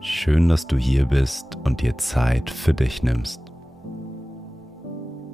Schön, dass du hier bist und dir Zeit für dich nimmst.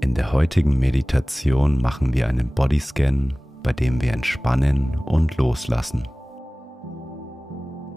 In der heutigen Meditation machen wir einen Bodyscan, bei dem wir entspannen und loslassen.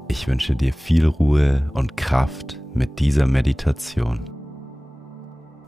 Ich wünsche dir viel Ruhe und Kraft mit dieser Meditation.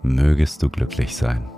Mögest du glücklich sein.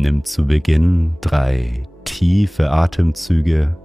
Nimm zu Beginn drei tiefe Atemzüge.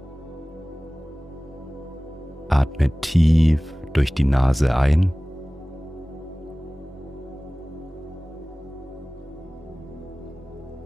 Atme tief durch die Nase ein.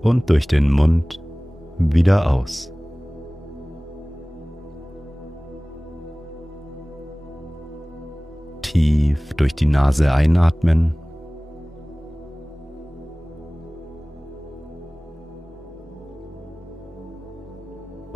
Und durch den Mund wieder aus. Tief durch die Nase einatmen.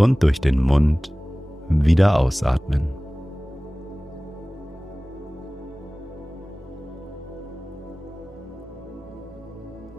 Und durch den Mund wieder ausatmen.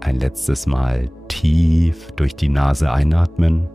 Ein letztes Mal tief durch die Nase einatmen.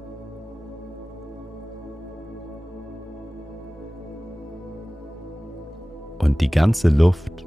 Und die ganze Luft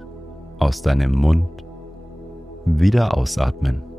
aus deinem Mund wieder ausatmen.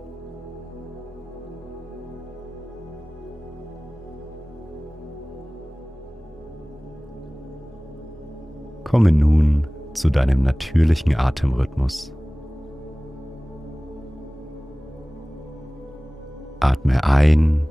Komme nun zu deinem natürlichen Atemrhythmus. Atme ein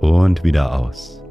und wieder aus.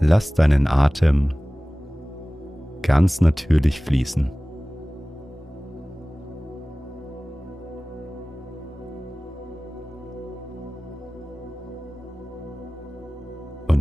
Lass deinen Atem ganz natürlich fließen.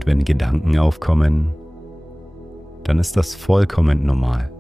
Wenn Gedanken aufkommen, dann ist das vollkommen normal.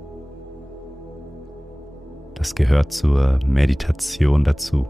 Das gehört zur Meditation dazu.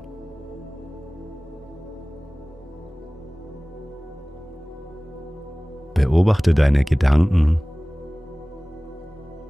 Beobachte deine Gedanken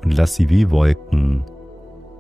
und lass sie wie Wolken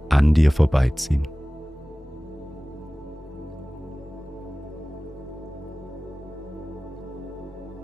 an dir vorbeiziehen.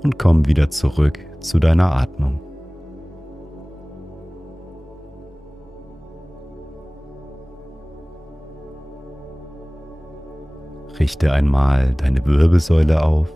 Und komm wieder zurück zu deiner Atmung. Richte einmal deine Wirbelsäule auf.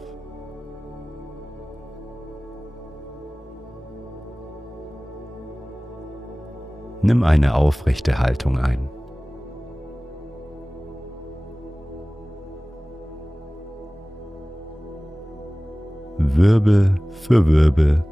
Nimm eine aufrechte Haltung ein. Wirbel für Wirbel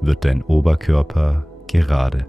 wird dein Oberkörper gerade.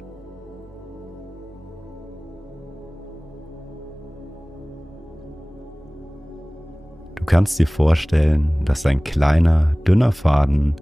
Du kannst dir vorstellen, dass ein kleiner, dünner Faden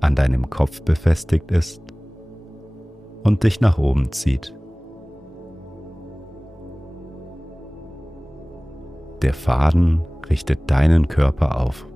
an deinem Kopf befestigt ist und dich nach oben zieht. Der Faden richtet deinen Körper auf.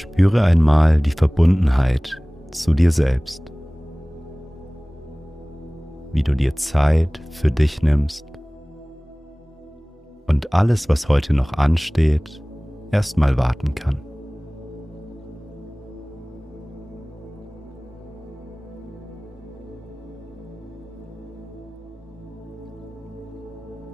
Spüre einmal die Verbundenheit zu dir selbst. Wie du dir Zeit für dich nimmst und alles, was heute noch ansteht, erstmal warten kann.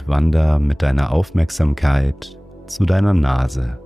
Und wander mit deiner Aufmerksamkeit zu deiner Nase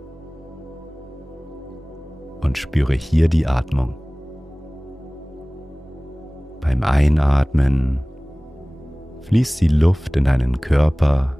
und spüre hier die Atmung. Beim Einatmen fließt die Luft in deinen Körper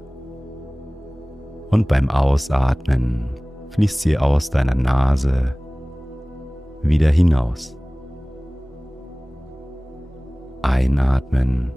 und beim Ausatmen fließt sie aus deiner Nase wieder hinaus. Einatmen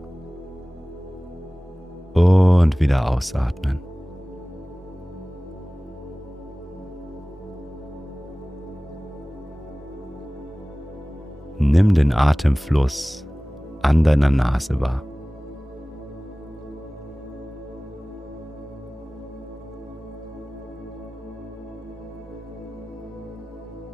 und wieder ausatmen. Nimm den Atemfluss an deiner Nase wahr.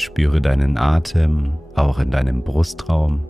Spüre deinen Atem auch in deinem Brustraum.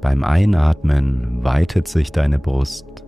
Beim Einatmen weitet sich deine Brust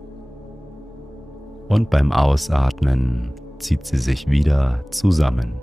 und beim Ausatmen zieht sie sich wieder zusammen.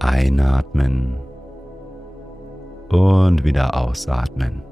Einatmen und wieder ausatmen.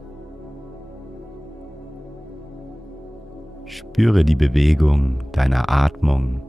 Spüre die Bewegung deiner Atmung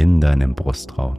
in deinem Brustraum.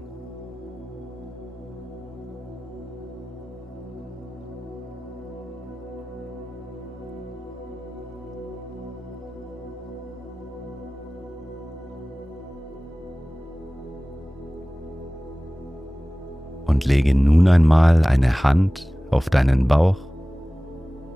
Und lege nun einmal eine Hand auf deinen Bauch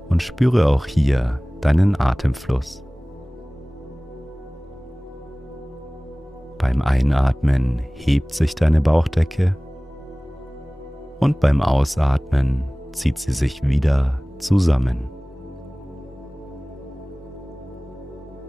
und spüre auch hier deinen Atemfluss. Beim Einatmen hebt sich deine Bauchdecke und beim Ausatmen zieht sie sich wieder zusammen.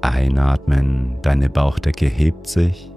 Einatmen, deine Bauchdecke hebt sich.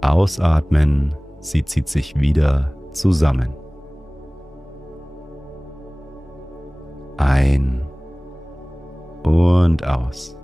Ausatmen, sie zieht sich wieder zusammen. Ein und aus.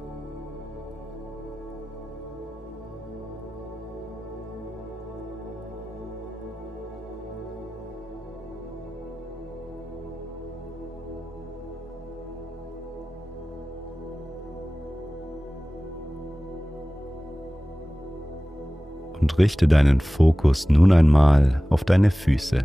Richte deinen Fokus nun einmal auf deine Füße.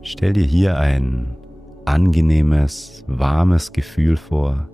Stell dir hier ein angenehmes, warmes Gefühl vor,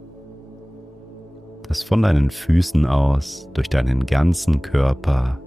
das von deinen Füßen aus durch deinen ganzen Körper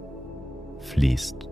fließt.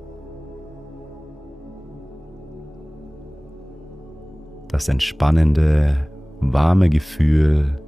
Das entspannende, warme Gefühl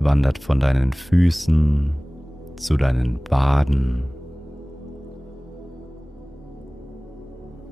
wandert von deinen Füßen zu deinen Waden,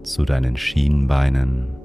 zu deinen Schienbeinen.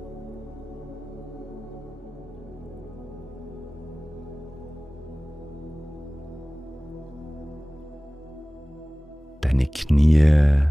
Deine Knie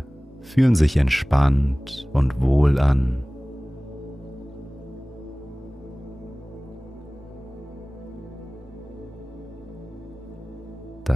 fühlen sich entspannt und wohl an.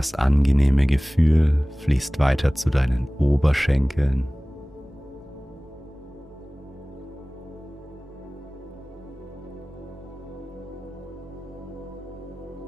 Das angenehme Gefühl fließt weiter zu deinen Oberschenkeln.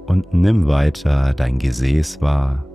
Und nimm weiter dein Gesäß wahr.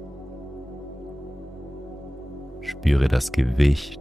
Spüre das Gewicht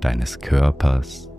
deines Körpers.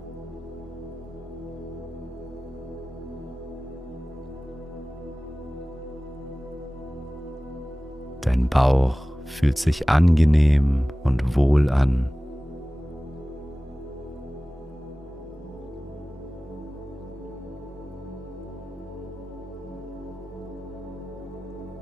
Dein Bauch fühlt sich angenehm und wohl an.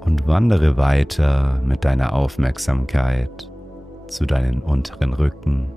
Und wandere weiter mit deiner Aufmerksamkeit zu deinen unteren Rücken.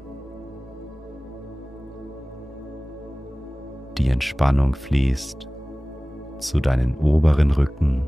Die Entspannung fließt zu deinen oberen Rücken.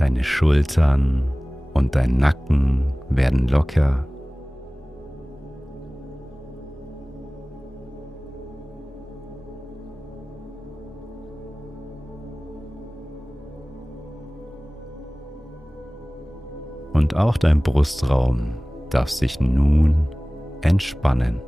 Deine Schultern und dein Nacken werden locker. Und auch dein Brustraum darf sich nun entspannen.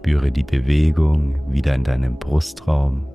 Spüre die Bewegung wieder in deinem Brustraum,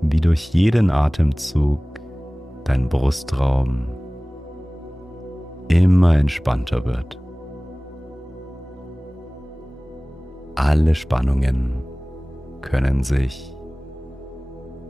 wie durch jeden Atemzug dein Brustraum immer entspannter wird. Alle Spannungen können sich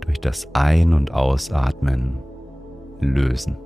durch das Ein- und Ausatmen lösen.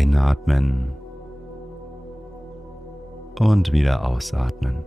Einatmen und wieder ausatmen.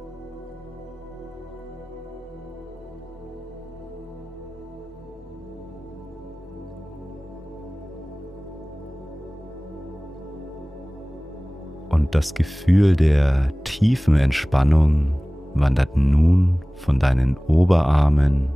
Und das Gefühl der tiefen Entspannung wandert nun von deinen Oberarmen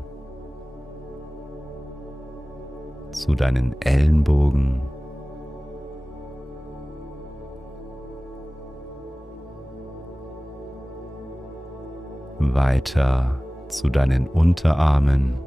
zu deinen Ellenbogen weiter zu deinen Unterarmen.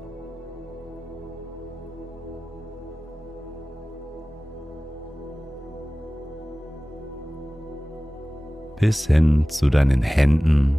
bis hin zu deinen Händen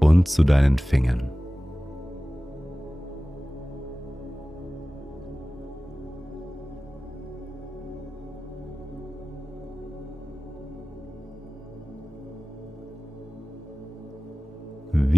und zu deinen Fingern.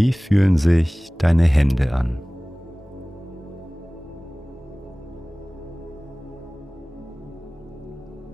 Wie fühlen sich deine Hände an?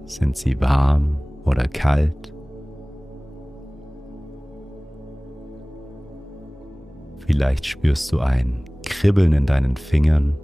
Sind sie warm oder kalt? Vielleicht spürst du ein Kribbeln in deinen Fingern.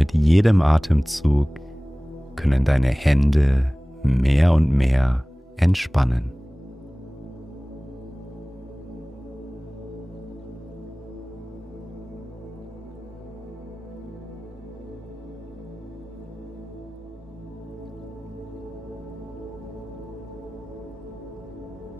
Mit jedem Atemzug können deine Hände mehr und mehr entspannen.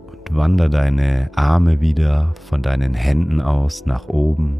Und wander deine Arme wieder von deinen Händen aus nach oben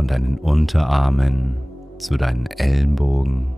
von deinen Unterarmen zu deinen Ellenbogen,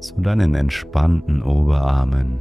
zu deinen entspannten Oberarmen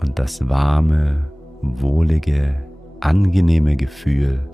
und das warme, wohlige, angenehme Gefühl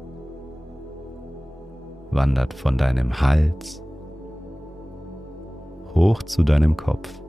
wandert von deinem Hals hoch zu deinem Kopf.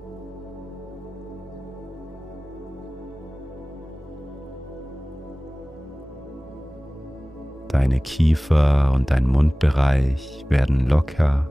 Deine Kiefer und dein Mundbereich werden locker.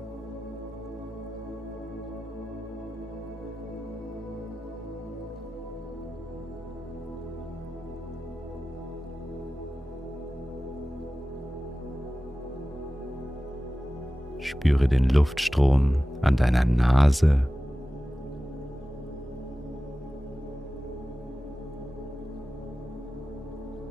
Spüre den Luftstrom an deiner Nase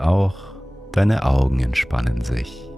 auch deine Augen entspannen sich.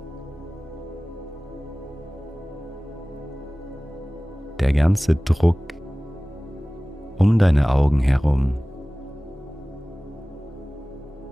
Der ganze Druck um deine Augen herum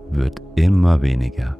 wird immer weniger.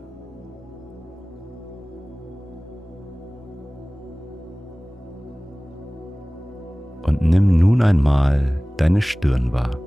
Und nimm nun einmal deine Stirn wahr.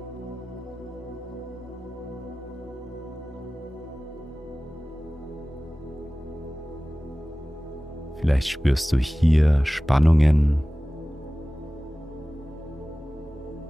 Vielleicht spürst du hier Spannungen.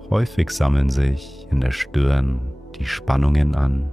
Häufig sammeln sich in der Stirn die Spannungen an.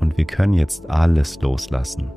Und wir können jetzt alles loslassen.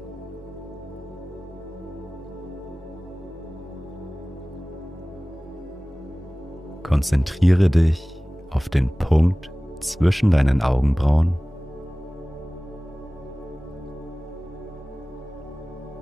Konzentriere dich auf den Punkt zwischen deinen Augenbrauen.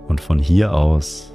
Und von hier aus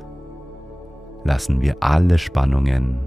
lassen wir alle Spannungen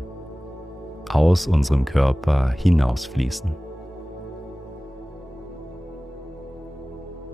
aus unserem Körper hinausfließen.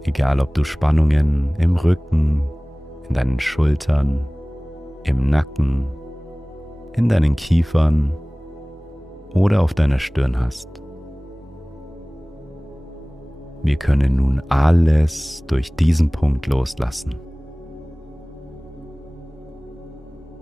Egal ob du Spannungen im Rücken, in deinen Schultern, im Nacken, in deinen Kiefern oder auf deiner Stirn hast. Wir können nun alles durch diesen Punkt loslassen.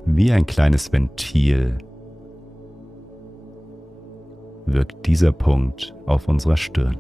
Wie ein kleines Ventil wirkt dieser Punkt auf unserer Stirn.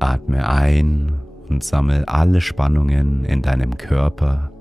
Atme ein und sammel alle Spannungen in deinem Körper.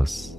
Aus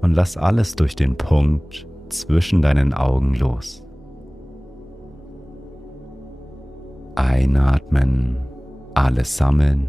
und lass alles durch den Punkt zwischen deinen Augen los. Einatmen, alles sammeln.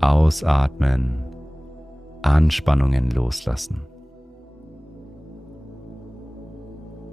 Ausatmen, Anspannungen loslassen.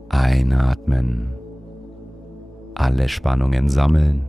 Einatmen, alle Spannungen sammeln.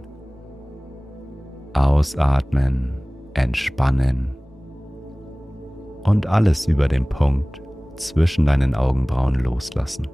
Ausatmen, entspannen. Und alles über den Punkt zwischen deinen Augenbrauen loslassen.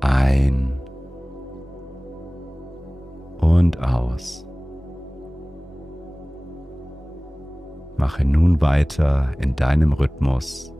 Ein und aus. Mache nun weiter in deinem Rhythmus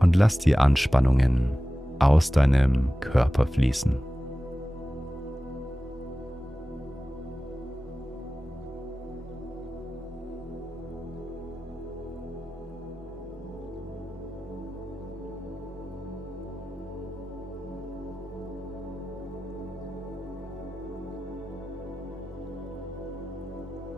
und lass die Anspannungen aus deinem Körper fließen.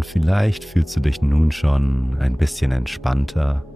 Und vielleicht fühlst du dich nun schon ein bisschen entspannter.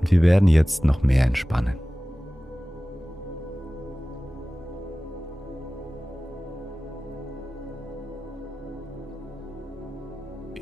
Und wir werden jetzt noch mehr entspannen.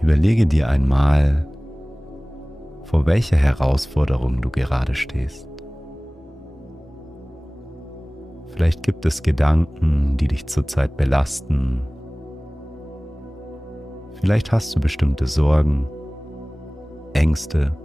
Überlege dir einmal, vor welcher Herausforderung du gerade stehst. Vielleicht gibt es Gedanken, die dich zurzeit belasten. Vielleicht hast du bestimmte Sorgen, Ängste,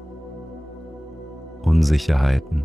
Unsicherheiten.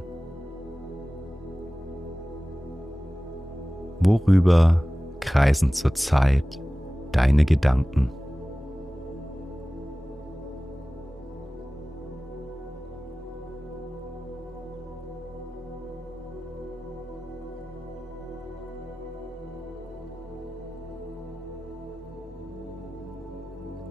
Worüber kreisen zurzeit deine Gedanken?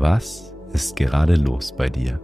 Was ist gerade los bei dir?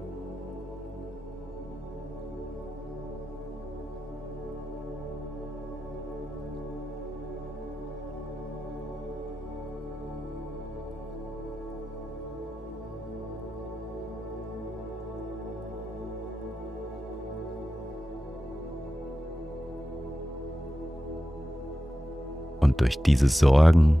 Durch diese Sorgen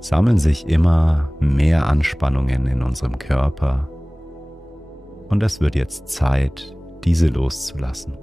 sammeln sich immer mehr Anspannungen in unserem Körper und es wird jetzt Zeit, diese loszulassen.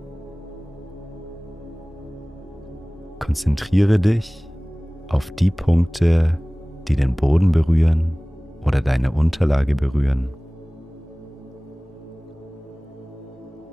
Konzentriere dich auf die Punkte, die den Boden berühren oder deine Unterlage berühren.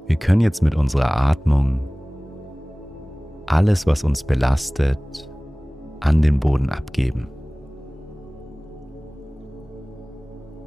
Wir können jetzt mit unserer Atmung alles, was uns belastet, an den Boden abgeben.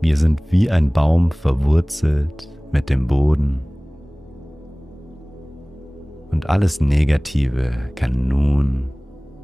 Wir sind wie ein Baum verwurzelt mit dem Boden und alles Negative kann nun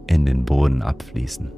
in den Boden abfließen.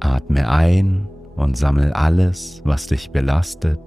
Atme ein und sammel alles, was dich belastet.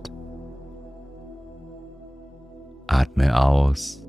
Atme aus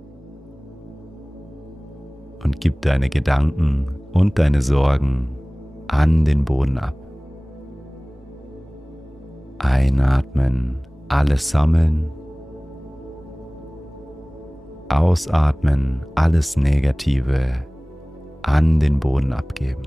und gib deine Gedanken und deine Sorgen an den Boden ab. Einatmen, alles sammeln. Ausatmen, alles Negative an den Boden abgeben.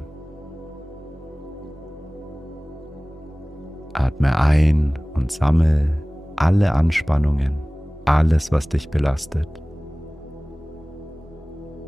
Atme ein und sammel alle Anspannungen, alles, was dich belastet.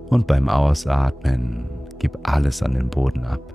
Und beim Ausatmen gib alles an den Boden ab.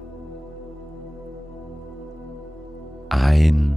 Ein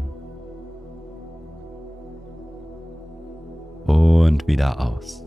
und wieder aus.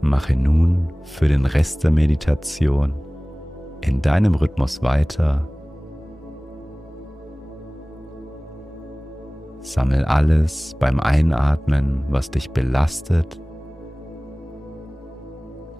Mache nun für den Rest der Meditation in deinem Rhythmus weiter. Sammel alles beim Einatmen, was dich belastet.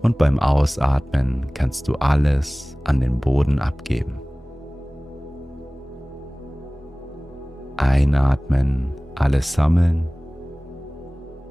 Und beim Ausatmen kannst du alles an den Boden abgeben. Einatmen, alles sammeln.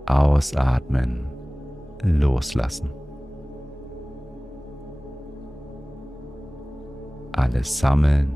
Ausatmen, loslassen. Alles sammeln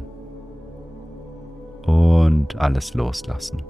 und alles loslassen.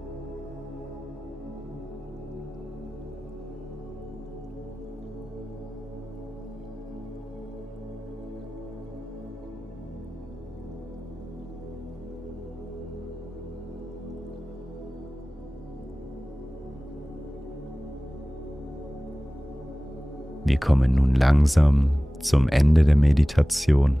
Wir kommen nun langsam zum Ende der Meditation.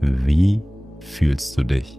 Wie fühlst du dich?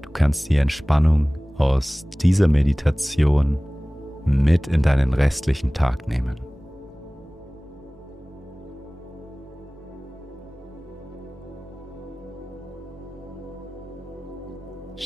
Du kannst die Entspannung aus dieser Meditation mit in deinen restlichen Tag nehmen.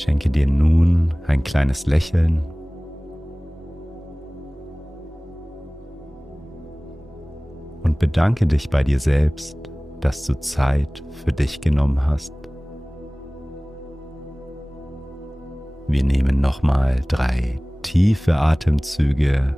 Schenke dir nun ein kleines Lächeln. Und bedanke dich bei dir selbst, dass du Zeit für dich genommen hast. Wir nehmen nochmal drei tiefe Atemzüge,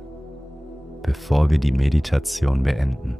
bevor wir die Meditation beenden.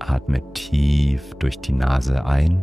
Atme tief durch die Nase ein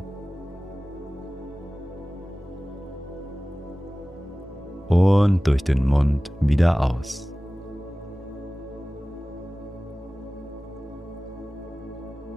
und durch den Mund wieder aus.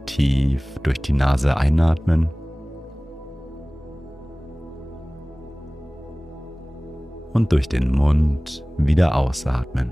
Tief durch die Nase einatmen. Und durch den Mund wieder ausatmen.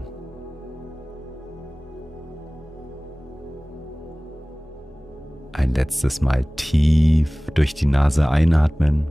Ein letztes Mal tief durch die Nase einatmen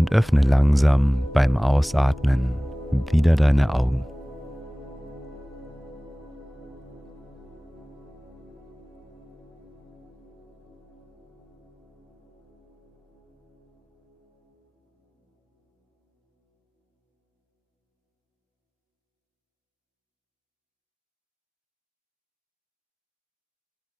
Und öffne langsam beim Ausatmen wieder deine Augen.